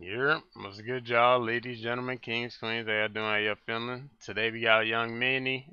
Yep, a good job, ladies, gentlemen, kings, queens. How y'all doing? How y'all feeling? Today we got YungManny.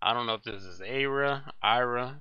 I don't know if this is AYRA, AYRA,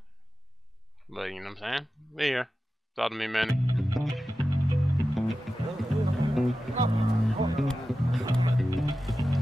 but you know what I'm saying? We here. Talk to me, Manny.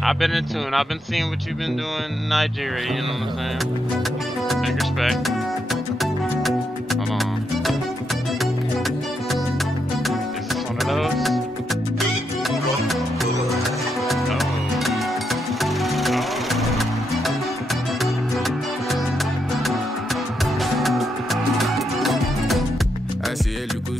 I've been in tune. I've been seeing what you've been doing in Nigeria, you know what I'm saying? Big respect.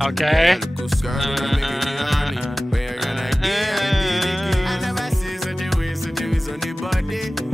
Okay.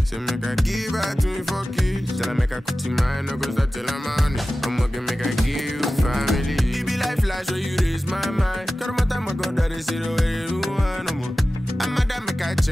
Say make I give her to me for kids. Tell her make I cut mine, no go start till I'm money. I'm gonna make I give you family. It be like flash, you raise my mind. My time I got that is the oh, way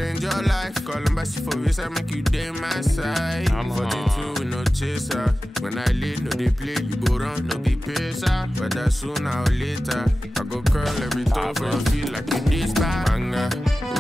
change your life. Call embassy for visa, make you day my side. I'm 42 with no chaser. When I leave, no they play, you go run, no be pacer. Whether sooner or later, I go curl every toe for you feel like you this bad. Manga,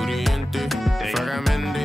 Oriente, Fagamende.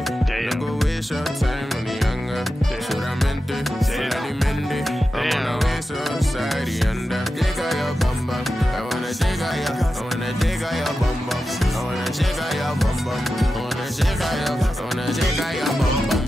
No go waste your time on the younger. Solamente, Solamente. I'm on the way so society under. Dig out your bum bum. I wanna dig out your, I wanna dig out your bum bum. I wanna shake out your bum bum. I wanna shake out your, I wanna shake out your bum bum.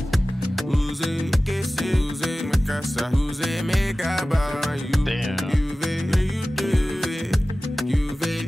Who's it? Kiss it. Who's it? Mikasa. Who's it? Make a bow. You. Ve. You do it. You ve.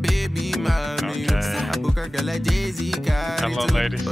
Baby mommy. Okay. I book a girl like Jay Z. Hello, ladies.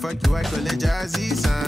Fuck you, I call it jazzy sign.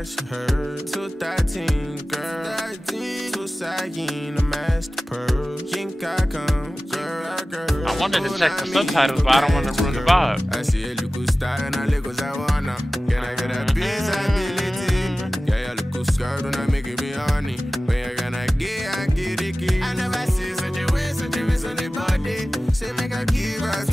As I crash her. 213, girl. Two side, a master pearl. Think I come, girl, girl. I wanted to check the subtitles, but I don't want to ruin the vibe. I see a look star and I look as I wanna. Can I get a piece ability? Yeah, you look scared when I make it be honey. When you gonna get, I get it, key. I never see such a way, such a waste on the body. Say, make I give us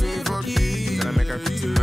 me for keys. Tell I make I fit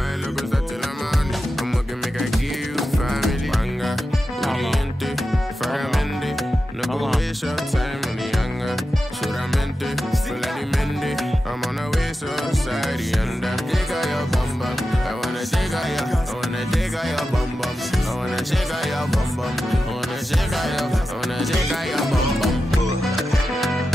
On. waste your time the younger. Solamente, Solamente. I'm on the way, so society under. Dig out your bum bum. I wanna dig out your, I wanna dig out your bum bum. I wanna shake out your bum bum. I wanna shake out your, I wanna shake out your bum bum.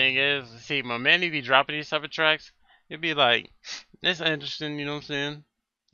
Thing is, see, when Manny be dropping these type of tracks, it'd be like, it's interesting, you know what I'm saying?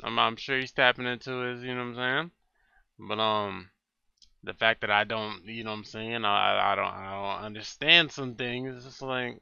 I'm, I'm sure he's tapping into his, you know what I'm saying? But, um, the fact that I don't, you know what I'm saying, I, I don't, I don't understand some things, it's just like,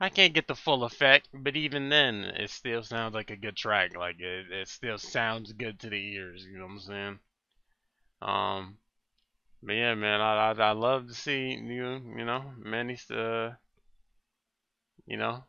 I can't get the full effect, but even then, it still sounds like a good track. Like it, it still sounds good to the ears. You know what I'm saying? Um, but yeah, man, I, I, I love to see you, you know, Manny's, uh, you know,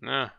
nah.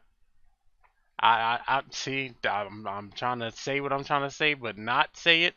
I, I, I see. I'm, I'm trying to say what I'm trying to say, but not say it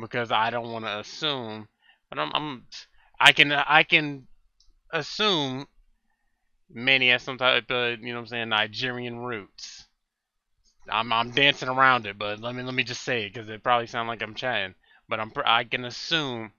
because I don't want to assume. But I'm, I'm, I can, I can assume Manny has some type of, you know what I'm saying, Nigerian roots. I'm I'm dancing around it, but let me let me just say it because it probably sounds like I'm chatting. But I'm I can assume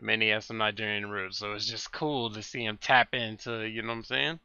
Manny has some Nigerian roots, so it's just cool to see him tap into, you know what I'm saying?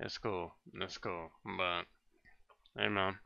It's cool. That's cool. But hey man,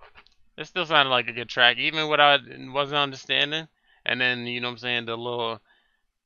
it still sounded like a good track, even what I wasn't understanding. And then you know what I'm saying, the little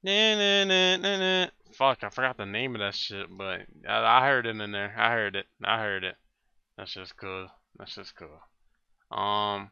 na na na na na. Fuck, I forgot the name of that shit, but I, I heard it in there. I heard it. I heard it. That's just cool. That's just cool. Um,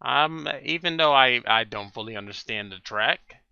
I'm even though I I don't fully understand the track,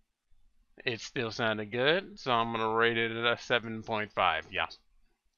it still sounded good, so I'm gonna rate it at a seven point five. Yeah.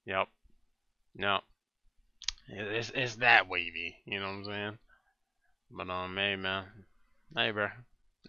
Yep. Yep. It's it's that wavy. You know what I'm saying? But um, hey man, hey bro,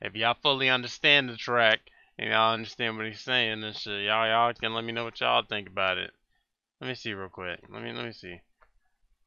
if y'all fully understand the track and y'all understand what he's saying and shit, y'all y'all can let me know what y'all think about it. Let me see real quick. Let me let me see.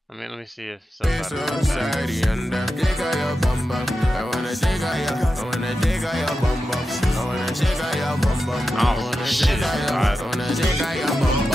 Let me let me see if somebody. sorry under Dig out your bum bum I wanna dig out your I wanna dig out your bum bum I wanna dig out your bum bum I wanna shit. dig out your I wanna dig out your bum bum I guess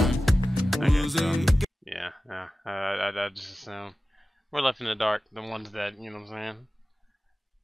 so. Yeah, yeah. I, I, I just assume we're left in the dark. The ones that you know what I'm saying.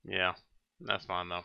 Yeah, that's fine though.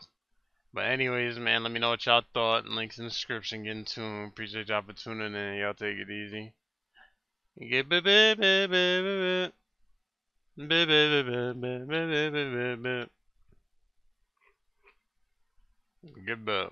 But anyways, man, let me know what y'all thought. Links in the description. Get in tune. Appreciate y'all for tuning in. Y'all take it easy. Get bit. Goodbye.